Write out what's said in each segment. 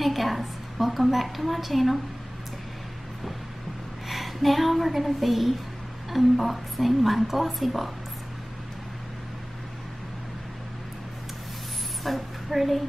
Hey guys, welcome back to my channel. Now we're going to be unboxing my Glossybox. So pretty.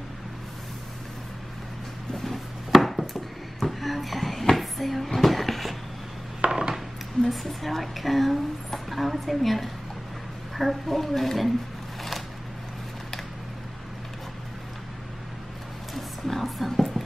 Okay, let's see what we got. This is how it comes. I was even got a purple ribbon. Smell something.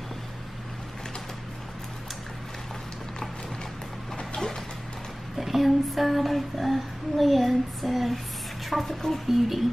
Inside of the lid says Tropical Beauty.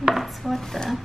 And that's what the,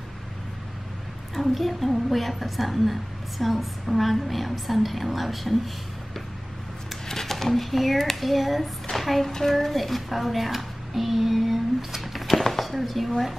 I'm getting a whiff of something that smells, reminds me of suntan lotion. And here is the paper that you fold out and shows you what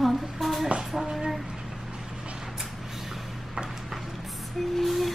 all the products are. Let's see.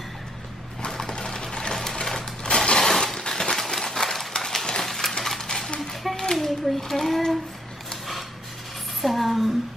Okay, we have some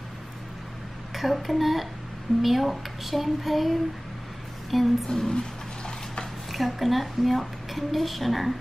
coconut milk shampoo and some coconut milk conditioner.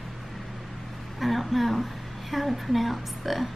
I don't know how to pronounce the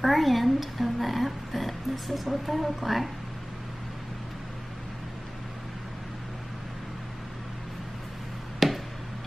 brand of that, but this is what they look like.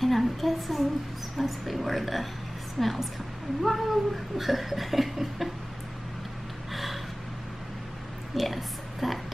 And I'm guessing this must be where the smells come from. Whoa! yes,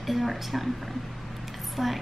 is where it's coming from. It's like,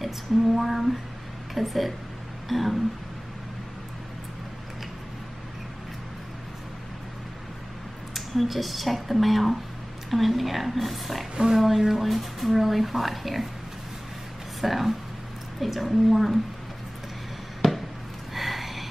it's warm because it, um, I just check the mail a minute ago it's like really, really, really hot here. So, these are warm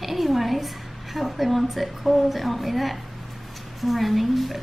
anyways, hopefully once it cools it won't be that running, but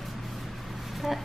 that,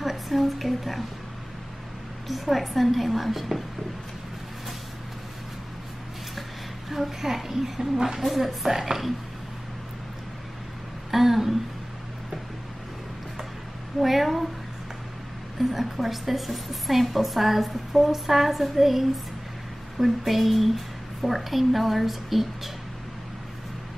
oh it smells good though. Just like suntan lotion. Okay, and what does it say? Um, well, of course this is the sample size. The full size of these would be $14 each.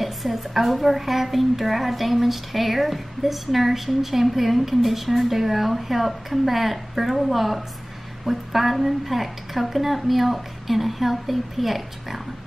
It says over having dry damaged hair, this nourishing shampoo and conditioner duo help combat brittle locks with vitamin packed coconut milk and a healthy pH balance.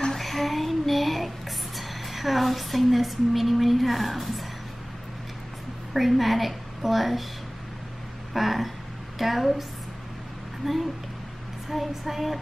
Okay, next. I've seen this many, many times. Freematic blush by Dose, I think is how you say it.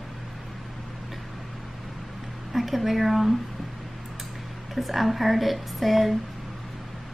I could be wrong because I've heard it said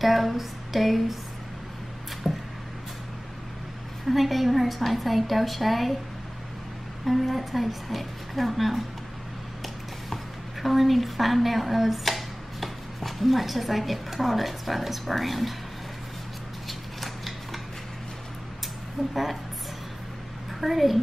dose, deuce. I think I even heard somebody say doche. Maybe that's how you say it. I don't know. Probably need to find out as much as I get products by this brand. But that's pretty.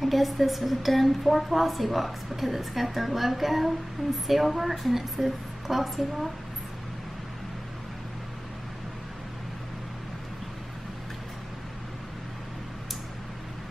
I guess this was done for Glossybox because it's got their logo in silver and it says Glossybox.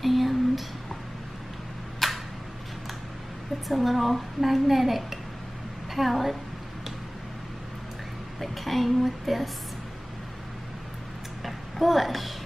And it's a little magnetic palette that came with this blush.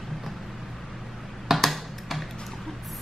Let's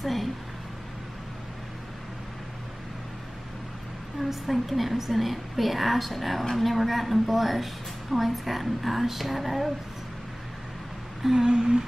see. I was thinking it was gonna be eyeshadow. I've never gotten a blush. Always gotten eyeshadows. Um,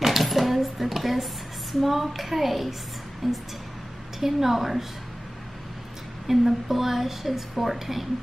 it says that this small case is $10 and the blush is 14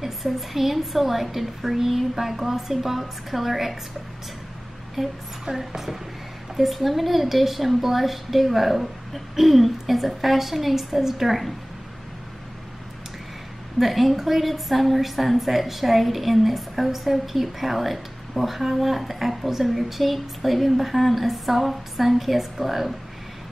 It says hand selected for you by Glossybox Color Experts. Expert. This limited edition blush duo is a fashionista's dream. The included summer sunset shade in this oh so cute palette will highlight the apples of your cheeks, leaving behind a soft sun-kissed glow.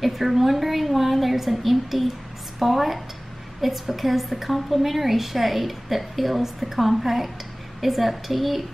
If you're wondering why there's an empty spot It's because the complementary shade that fills the compact is up to you.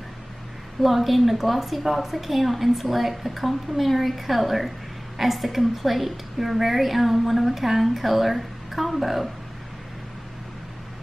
Log into Glossybox account and select a complementary color as to complete your very own one-of-a-kind color combo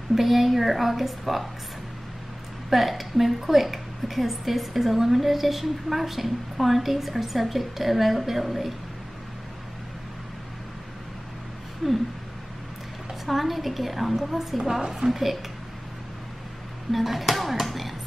via your August box. But move quick because this is a limited edition promotion. Quantities are subject to availability. Hmm. So I need to get on Glossybox and pick another color in this.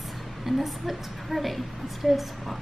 And this looks pretty. Let's do a swatch.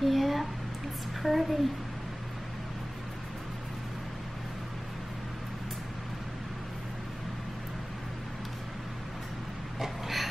Yeah, it's pretty.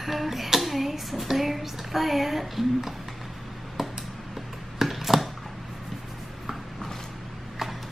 Okay, so there's that.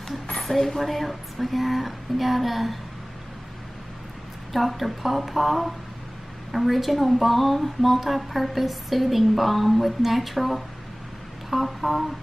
Let's see what else we got. We got a Dr. Paw Paw Original Balm Multi-Purpose Soothing Balm with Natural Pawpaw.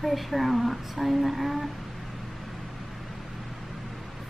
Pretty sure I'm not saying that right.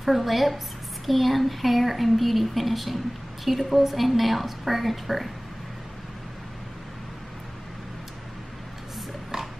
For lips, skin, hair, and beauty finishing. Cuticles and nails, fragrance free.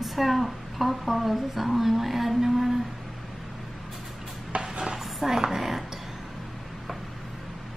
So, Pawpaws is the only way I know how to say that.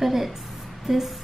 But it's this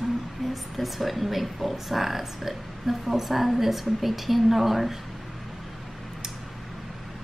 um, I guess this wouldn't be full size, but the full size of this would be $10.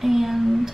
And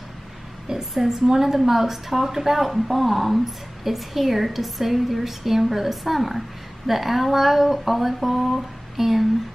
it says one of the most talked about balms is here to soothe your skin for the summer. The aloe, olive oil, and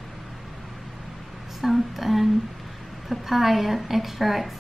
something papaya extracts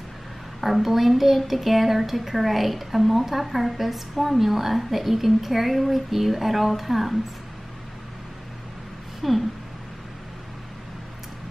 are blended together to create a multi-purpose formula that you can carry with you at all times. Hmm.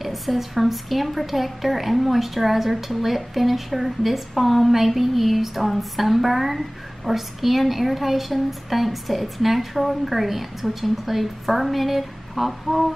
It says from skin protector and moisturizer to lip finisher, this balm may be used on sunburn or skin irritations thanks to its natural ingredients which include fermented pawpaw,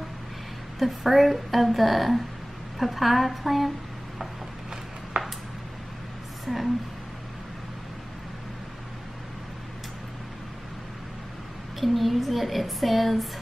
the fruit of the papaya plant. So can use it. It says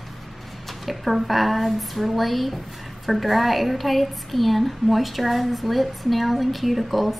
it provides relief for dry, irritated skin, moisturizes lips, nails, and cuticles,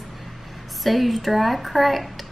soothes dry, cracked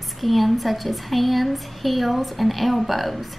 skin such as hands, heels, and elbows.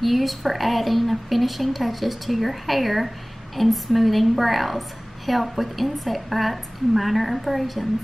Used for adding finishing touches to your hair and smoothing brows. Help with insect bites and minor abrasions.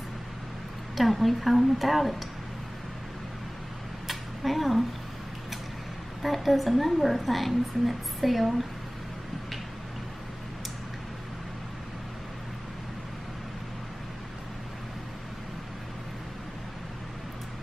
Don't leave home without it. Well that does a number of things and it's sealed.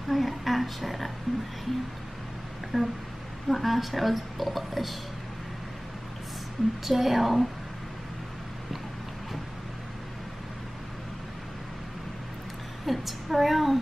I got eyeshadow in my hand. Or my eyeshadow is blush. It's gel. It's real.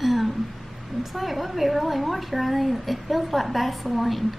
Um, it's like, it would be really moisturizing. It feels like Vaseline.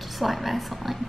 Just like Vaseline.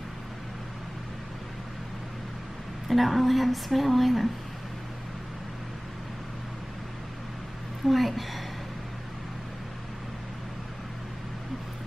I don't really have a smell either. Wait.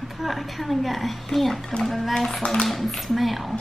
I thought I kind of got a hint of the Vaseline smell.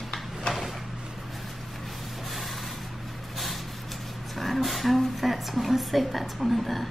So I don't know if that's one, let's see if that's one of the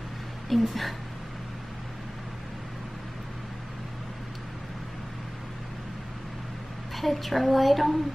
petrolatum,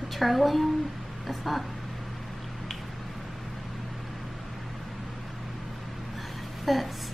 petroleum, that's not, that's,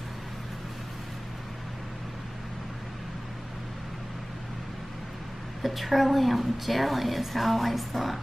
petroleum jelly is how I always thought.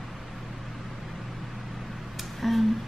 Um,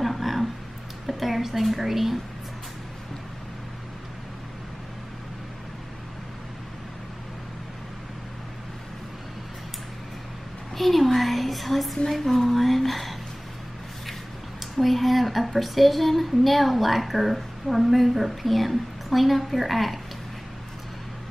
I don't know, but there's the ingredients. Anyways, let's move on. We have a Precision Nail Lacquer Remover Pen. Clean up your act.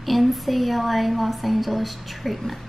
NCLA Los Angeles Treatments.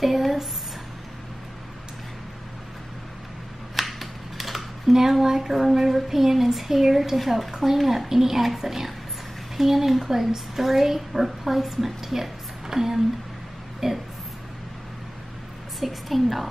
This Nail Lacquer Remover pen is here to help clean up any accidents. Pen includes three replacement tips and it's $16.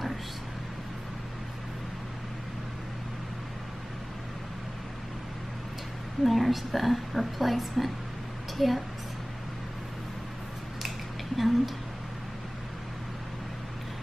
There's the replacement tips. And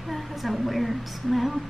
that has a weird smell.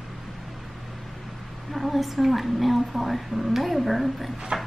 Not really smell like nail polish remover, but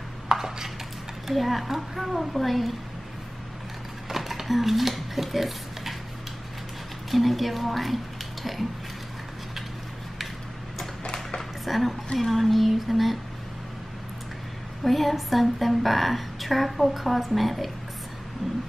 yeah, I'll probably um, put this in a giveaway too. Because I don't plan on using it. We have something by Trapple Cosmetics. And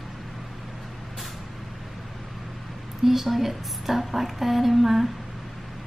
usually get stuff like that in my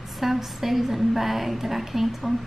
So Susan bag that I canceled.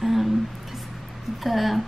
Um, the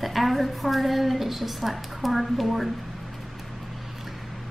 the outer part of it is just like cardboard.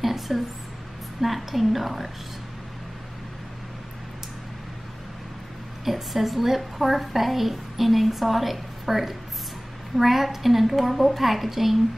And it says it's $19. It says Lip Parfait in exotic fruits. Wrapped in adorable packaging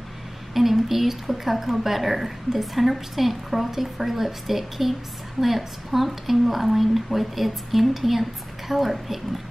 and infused with cocoa butter, this 100% cruelty-free lipstick keeps lips plumped and glowing with its intense color pigment.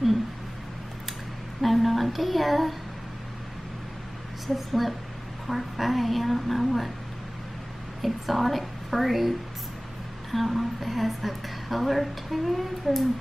Hmm. No, no idea. It says lip parfait. I don't know what exotic fruits. I don't know if it has a color to it or.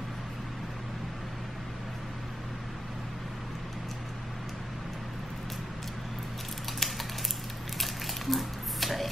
Let's see.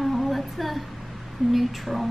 Oh, that's a neutral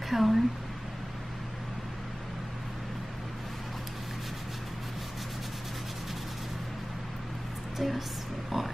color. Do a swatch.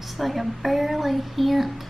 Just like a barely hint.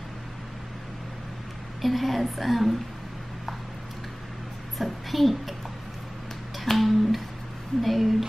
It has um pink toned nude.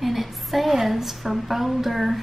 And it for bolder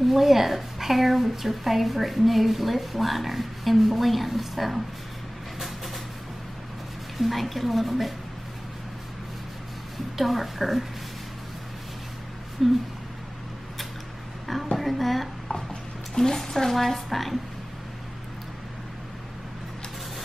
lip, pair with your favorite nude lip liner and blend. So make it a little bit darker. Hmm. I'll wear that. And this is our last thing.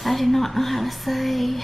I do not know how to say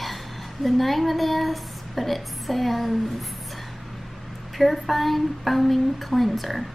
the name of this, but it says Purifying Foaming Cleanser.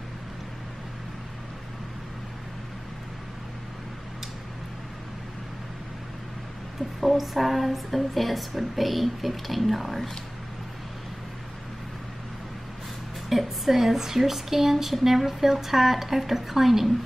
The full size of this would be $15. It says your skin should never feel tight after cleaning.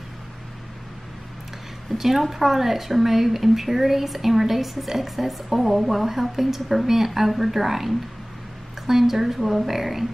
The gentle products remove impurities and reduces excess oil while helping to prevent over drying. Cleansers will vary.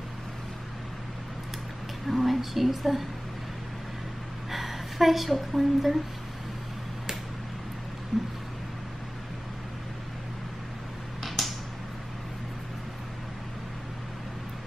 Can always use a facial cleanser.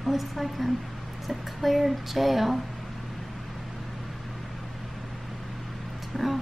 Looks like a, it's a clear gel. It's real,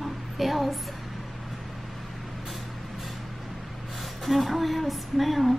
oh, it feels, I don't really have a smell.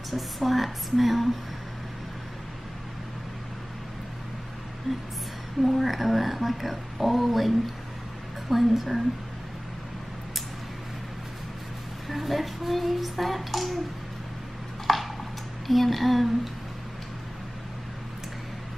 It's a slight smell. It's more of a, like a oily cleanser. I'll definitely use that too. And um,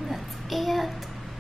that's it.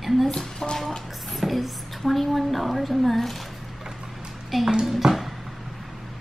And this box is $21 a month. And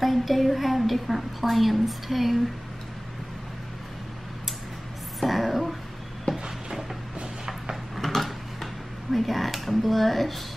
they do have different plans too. So, we got a blush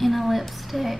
and a lipstick.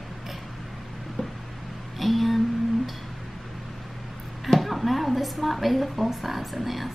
And I don't know, this might be the full size in this.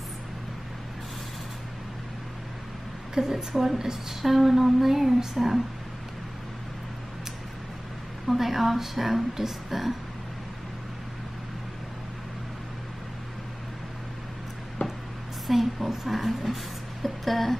Because it's what is showing on there so. Well, they all show just the sample sizes, but the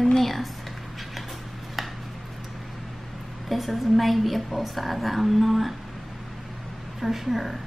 in this, this is maybe a full size. I'm not for sure,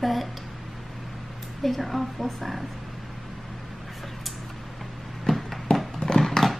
but these are all full size.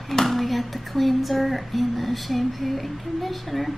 And we got the cleanser and the shampoo and conditioner.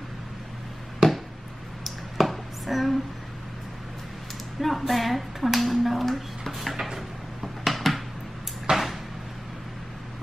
So, not bad, $21.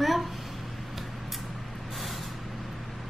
Well,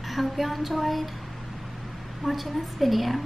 I hope y'all enjoyed watching this video.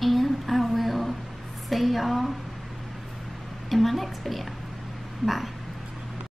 And I will see y'all in my next video. Bye.